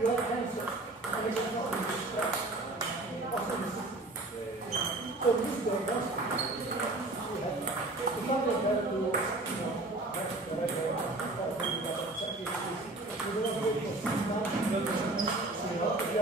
Your answer.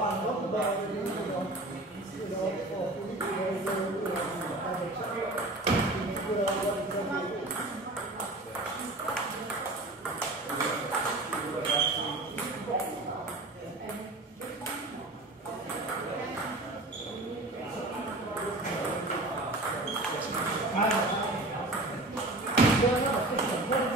Não, não, não.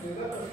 Yeah.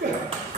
Yeah.